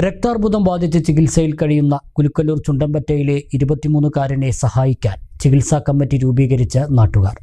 രക്താർബുദം ബാധിച്ച് ചികിത്സയിൽ കഴിയുന്ന കുലുക്കല്ലൂർ ചുണ്ടമ്പറ്റയിലെ ഇരുപത്തിമൂന്നുകാരനെ സഹായിക്കാൻ ചികിത്സാ കമ്മിറ്റി രൂപീകരിച്ച നാട്ടുകാർ.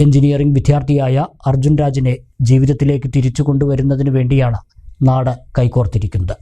എഞ്ചിനീയറിംഗ് വിദ്യാർത്ഥിയായ അർജുൻ രാജിനെ ജീവിതത്തിലേക്ക് തിരിച്ചു കൊണ്ടുവരുന്നതിന് വേണ്ടിയാണ് നാട് കൈകോർത്തിരിക്കുന്നത്.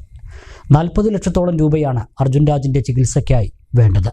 നാൽപ്പത് ലക്ഷത്തോളം രൂപയാണ് അർജുൻ രാജിന്റെ ചികിത്സയ്ക്കായി വേണ്ടത്.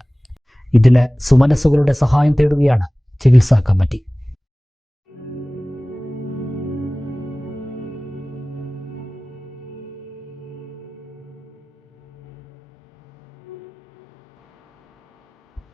ഇതിന് സുമനസ്സുകളുടെ സഹായം തേടുകയാണ് ചികിത്സാ കമ്മിറ്റി.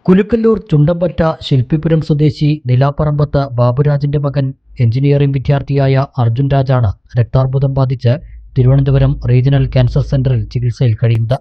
കുലുക്കല്ലൂർ ചുണ്ടമ്പറ്റ ശില്പിപുരം സ്വദേശി നിലാപ്പറമ്പത്ത് ബാബുരാജിന്റെ മകൻ എഞ്ചിനീയറിംഗ് വിദ്യാർത്ഥിയായ അർജുൻ രാജാണ് രക്താർബുദം ബാധിച്ച് തിരുവനന്തപുരം റീജിയണൽ ക്യാൻസർ സെന്ററിൽ ചികിത്സയിൽ കഴിയുന്നത്.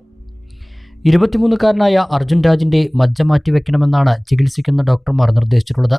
ഇരുപത്തിമൂന്നുകാരനായ അർജുൻ രാജിന്റെ മജ്ജ മാറ്റിവെക്കണമെന്നാണ് ചികിത്സിക്കുന്ന ഡോക്ടർമാർ നിർദ്ദേശിച്ചിട്ടുള്ളത്.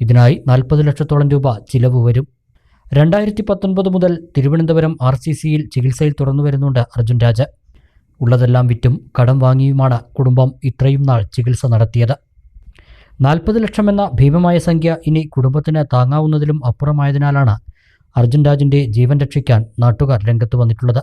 ഇതിനായി നാൽപ്പത് ലക്ഷത്തോളം രൂപ ചിലവ് വരും. രണ്ടായിരത്തി പത്തൊൻപത് മുതൽ തിരുവനന്തപുരം ആർ സി സിയിൽ ചികിത്സയിൽ തുടർന്നു വരുന്നുണ്ട് അർജുൻ രാജ്. ഉള്ളതെല്ലാം വിറ്റും കടം വാങ്ങിയുമാണ് കുടുംബം ഇത്രയും നാൾ ചികിത്സ നടത്തിയത്. നാൽപ്പത് ലക്ഷം എന്ന ഭീമമായ സംഖ്യ ഇനി കുടുംബത്തിന് താങ്ങാവുന്നതിലും അപ്പുറമായതിനാലാണ് അർജുൻ രാജിന്റെ ജീവൻ രക്ഷിക്കാൻ നാട്ടുകാർ രംഗത്ത് വന്നിട്ടുള്ളത്.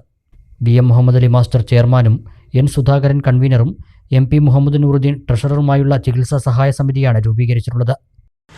B M Muhammad Ali master ചെയർമാനും എൻ സുധാകരൻ കൺവീനറും എം പി മുഹമ്മദ് നൂറുദ്ദീൻ ട്രഷററുമായുള്ള ചികിത്സാ സഹായ സമിതിയാണ് രൂപീകരിച്ചിട്ടുള്ളത്.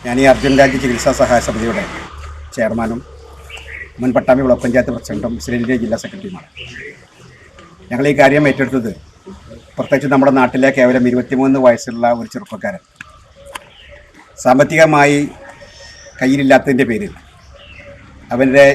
ഞാൻ ഈ അർജുൻ രാജ് ചികിത്സാ സഹായ സമിതിയുടെ ചെയർമാനും മുൻ പട്ടാമ്പി ബ്ലോക്ക് പഞ്ചായത്ത് പ്രസിഡന്റും ശ്രീലങ്ക ജില്ലാ സെക്രട്ടറിയുമാണ്. ഞങ്ങൾ ഈ കാര്യം ഏറ്റെടുത്തത് പ്രത്യേകിച്ച് നമ്മുടെ നാട്ടിലെ കേവലം ഇരുപത്തിമൂന്ന് വയസ്സുള്ള ഒരു ചെറുപ്പക്കാരൻ. സാമ്പത്തികമായി കയ്യിലില്ലാത്തതിന്റെ പേരിൽ അവന്റെ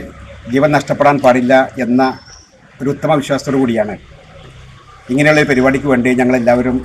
ജീവൻ നഷ്ടപ്പെടാൻ പാടില്ല എന്ന ഒരു ഉത്തമ വിശ്വാസത്തോടു കൂടിയാണ് ഇങ്ങനെയുള്ള ഒരു പരിപാടിക്ക് വേണ്ടി ഞങ്ങളെല്ലാവരും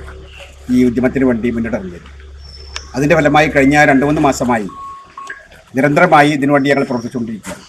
ഈ ഉദ്യമത്തിന് വേണ്ടി മുന്നിട്ടിറങ്ങിയത്. അതിന്റെ ഫലമായി കഴിഞ്ഞ രണ്ട് മൂന്ന് മാസമായി നിരന്തരമായി ഇതിനുവേണ്ടി ഞങ്ങൾ പ്രവർത്തിച്ചുകൊണ്ടിരിക്കുകയാണ്.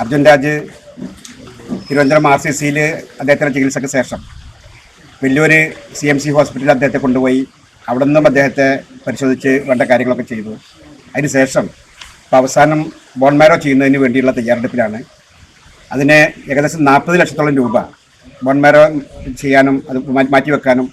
അർജുൻ രാജ് തിരുവനന്തപുരം ആർ സി സിയിൽ അദ്ദേഹത്തിന്റെ ചികിത്സയ്ക്ക് ശേഷം വലിയൊരു സി എം സി ഹോസ്പിറ്റലിൽ അദ്ദേഹത്തെ കൊണ്ടുപോയി. അവിടെ നിന്നും അദ്ദേഹത്തെ പരിശോധിച്ച് വേണ്ട കാര്യങ്ങളൊക്കെ ചെയ്തു. അതിനുശേഷം ഇപ്പോൾ അവസാനം ബോൺമാരോ ചെയ്യുന്നതിന് വേണ്ടിയുള്ള തയ്യാറെടുപ്പിലാണ്. അതിന് ഏകദേശം നാൽപ്പത് ലക്ഷത്തോളം രൂപ ബോൺമാരോ ചെയ്യാനും അത് മാറ്റി വെക്കാനും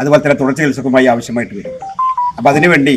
അതുപോലെ തന്നെ തുടർ ചികിത്സക്കുമായി ആവശ്യമായിട്ട് വരും. അപ്പോൾ അതിനുവേണ്ടി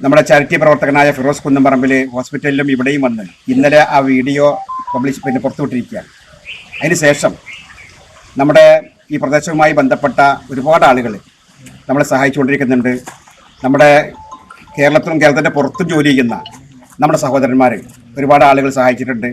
നമ്മുടെ ചാരിറ്റി പ്രവർത്തകനായ ഫിറോസ് കുന്നംപറമ്പിൽ ഹോസ്പിറ്റലിലും ഇവിടെയും വന്ന് ഇന്നലെ ആ വീഡിയോ പബ്ലിഷ് പിന്നെ പുറത്തുവിട്ടിരിക്കുകയാണ് അതിന് ശേഷം നമ്മുടെ ഈ പ്രദേശവുമായി ബന്ധപ്പെട്ട ഒരുപാട് ആളുകൾ നമ്മളെ സഹായിച്ചുകൊണ്ടിരിക്കുന്നുണ്ട്. നമ്മുടെ കേരളത്തിലും കേരളത്തിന്റെ പുറത്തും ജോലി ചെയ്യുന്ന നമ്മുടെ സഹോദരന്മാർ ഒരുപാട് ആളുകൾ സഹായിച്ചിട്ടുണ്ട്.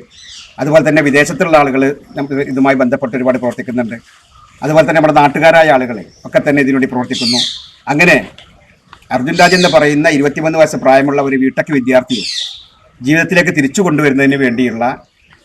അതുപോലെ തന്നെ വിദേശത്തുള്ള ആളുകൾ ഇതുമായി ബന്ധപ്പെട്ട് ഒരുപാട് പ്രവർത്തിക്കുന്നുണ്ട്. അതുപോലെ തന്നെ നമ്മുടെ നാട്ടുകാരായ ആളുകൾ ഒക്കെ തന്നെ ഇതിനുവേണ്ടി പ്രവർത്തിക്കുന്നു. അങ്ങനെ അർജുൻ രാജ് എന്ന് പറയുന്ന ഇരുപത്തിമൂന്ന് വയസ്സ് പ്രായമുള്ള ഒരു വീട്ടക്ക് വിദ്യാർത്ഥിയെ ജീവിതത്തിലേക്ക് തിരിച്ചു കൊണ്ടുവരുന്നതിന് വേണ്ടിയുള്ള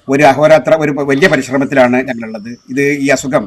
ഒരു അഹോരാത്ര ഒരു വലിയ പരിശ്രമത്തിലാണ് ഞങ്ങളുള്ളത്. ഇത് ഈ അസുഖം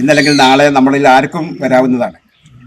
ഇന്നല്ലെങ്കിൽ നാളെ നമ്മളിൽ ആർക്കും വരാവുന്നതാണ്.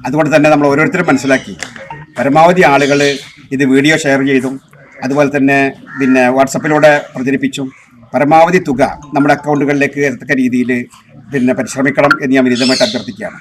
അതുകൊണ്ട് തന്നെ നമ്മൾ ഓരോരുത്തരും മനസ്സിലാക്കി. പരമാവധി ആളുകൾ ഇത് വീഡിയോ ഷെയർ ചെയ്തും അതുപോലെ തന്നെ പിന്നെ വാട്സപ്പിലൂടെ പ്രചരിപ്പിച്ചും പരമാവധി തുക നമ്മുടെ അക്കൗണ്ടുകളിലേക്ക് എത്തക്ക രീതിയിൽ പിന്നെ പരിശ്രമിക്കണം എന്ന് ഞാൻ വിനിതമായിട്ട് അഭ്യർത്ഥിക്കുകയാണ്.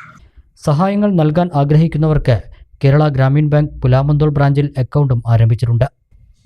സഹായങ്ങൾ നൽകാൻ ആഗ്രഹിക്കുന്നവർക്ക് കേരള ഗ്രാമീൺ ബാങ്ക് പുലാമന്തോൾ ബ്രാഞ്ചിൽ അക്കൗണ്ടും ആരംഭിച്ചിട്ടുണ്ട്.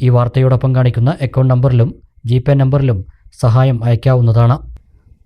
ഈ വാർത്തയോടൊപ്പം കാണിക്കുന്ന അക്കൗണ്ട് നമ്പറിലും ജി നമ്പറിലും സഹായം അയക്കാവുന്നതാണ്.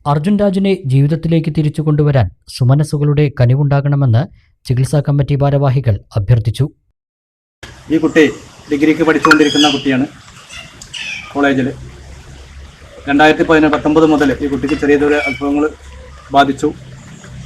അർജുൻ രാജിനെ ജീവിതത്തിലേക്ക് തിരിച്ചു കൊണ്ടുവരാൻ സുമനസ്സുകളുടെ കനിവുണ്ടാകണമെന്ന് ചികിത്സാ കമ്മിറ്റി ഭാരവാഹികൾ അഭ്യർത്ഥിച്ചു. ഈ കുട്ടി ഡിഗ്രിക്ക് പഠിച്ചുകൊണ്ടിരിക്കുന്ന കുട്ടിയാണ് കോളേജിൽ രണ്ടായിരത്തി പതിനെട്ട് പത്തൊമ്പത് മുതൽ ഈ കുട്ടിക്ക് ചെറിയ ചെറിയ അത്ഭുതങ്ങൾ ബാധിച്ചു.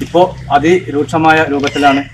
ഇപ്പോൾ അതിരൂക്ഷമായ രൂപത്തിലാണ്.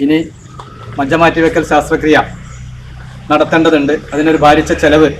ഇനി മജ്ജമാറ്റിവെക്കൽ ശാസ്ത്രക്രിയ നടത്തേണ്ടതുണ്ട്. അതിനൊരു ഭാരിച്ച ചെലവ്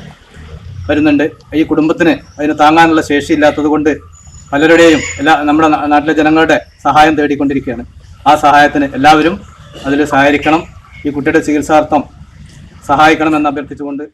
വരുന്നുണ്ട്. ഈ കുടുംബത്തിന് അതിന് താങ്ങാനുള്ള ശേഷിയില്ലാത്തത് കൊണ്ട് പലരുടെയും എല്ലാ നമ്മുടെ നാട്ടിലെ ജനങ്ങളുടെ സഹായം തേടിക്കൊണ്ടിരിക്കുകയാണ്. ആ സഹായത്തിന് എല്ലാവരും അതിൽ സഹകരിക്കണം. ഈ കുട്ടിയുടെ ചികിത്സാർത്ഥം സഹായിക്കണം എന്ന് അഭ്യർത്ഥിച്ചുകൊണ്ട്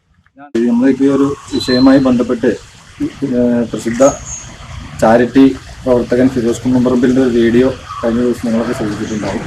നമ്മളിപ്പോൾ ഈ ഒരു വിഷയവുമായി ബന്ധപ്പെട്ട് പ്രസിദ്ധ ചാരിറ്റി പ്രവർത്തകൻ ഫിറോസ് കുന്നുംപറമ്പിന്റെ ഒരു വീഡിയോ കഴിഞ്ഞ ദിവസം നിങ്ങളൊക്കെ ശ്രദ്ധിച്ചിട്ടുണ്ടാവും.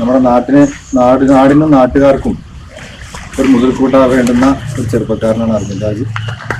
നമ്മുടെ നാട്ടിന് നാട് നാടിനും നാട്ടുകാർക്കും ഒരു മുതൽക്കൂട്ടാവേണ്ടുന്ന ഒരു ചെറുപ്പക്കാരനാണ് അർജുൻരാജ്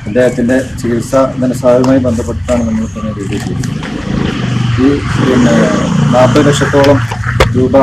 അദ്ദേഹത്തിന്റെ ചികിത്സ ധനസഹായവുമായി ബന്ധപ്പെട്ടാണ് നമ്മൾ തന്നെ വീഡിയോ ചെയ്തിരിക്കുന്നത്. ഈ പിന്നെ നാൽപ്പത് ലക്ഷത്തോളം രൂപ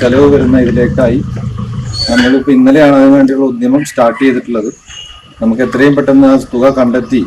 ചെലവ് വരുന്ന ഇതിലേക്കായി നമ്മളിപ്പോൾ ഇന്നലെയാണ് അതിനു വേണ്ടിയുള്ള ഉദ്യമം സ്റ്റാർട്ട് ചെയ്തിട്ടുള്ളത്. നമുക്ക് എത്രയും പെട്ടെന്ന് ആ തുക കണ്ടെത്തി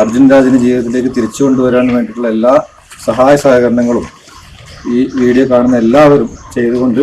അർജുൻ രാജിന് ജീവിതത്തിലേക്ക് തിരിച്ചു കൊണ്ടുവരാൻ വേണ്ടിയിട്ടുള്ള എല്ലാ സഹായ സഹകരണങ്ങളും ഈ വീഡിയോ കാണുന്ന എല്ലാവരും ചെയ്തുകൊണ്ട്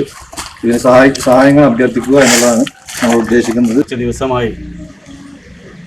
ഇതിന് സഹായ സഹായങ്ങൾ അഭ്യർത്ഥിക്കുക എന്നുള്ളതാണ് നമ്മൾ ഉദ്ദേശിക്കുന്നത്. കുറച്ച് ദിവസമായി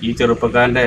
ഈ ചെറുപ്പക്കാരന്റെ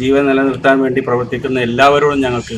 ജീവൻ നിലനിർത്താൻ വേണ്ടി പ്രവർത്തിക്കുന്ന എല്ലാവരോടും ഞങ്ങൾക്ക്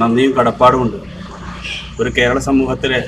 നന്ദിയും കടപ്പാടുമുണ്ട്. ഒരു കേരള സമൂഹത്തിലെ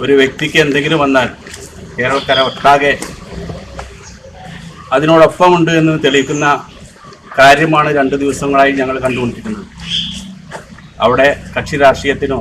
ഒരു വ്യക്തിക്ക് എന്തെങ്കിലും വന്നാൽ കേരളക്കര ഒട്ടാകെ അതിനോടൊപ്പമുണ്ട് എന്ന് തെളിയിക്കുന്ന കാര്യമാണ് രണ്ട് ദിവസങ്ങളായി ഞങ്ങൾ കണ്ടുകൊണ്ടിരിക്കുന്നത്. അവിടെ കക്ഷി രാഷ്ട്രീയത്തിനോ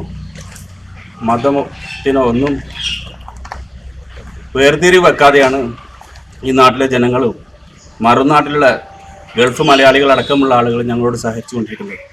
മതത്തിനോ ഒന്നും വേർതിരിവ് വെക്കാതെയാണ് ഈ നാട്ടിലെ ജനങ്ങളും മറുനാട്ടിലുള്ള ഗൾഫ് മലയാളികൾ അടക്കമുള്ള ആളുകൾ ഞങ്ങളോട് സഹകരിച്ചുകൊണ്ടിരിക്കുന്നത്.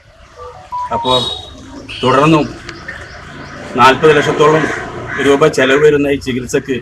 അപ്പോൾ തുടർന്നും നാൽപ്പത് ലക്ഷത്തോളം രൂപ ചെലവ് വരുന്ന ഈ ചികിത്സയ്ക്ക്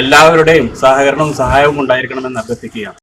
എല്ലാവരുടെയും സഹകരണവും സഹായവും ഉണ്ടായിരിക്കണമെന്ന് അഭ്യർത്ഥിക്കുകയാണ്.